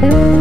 Thank.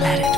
Let it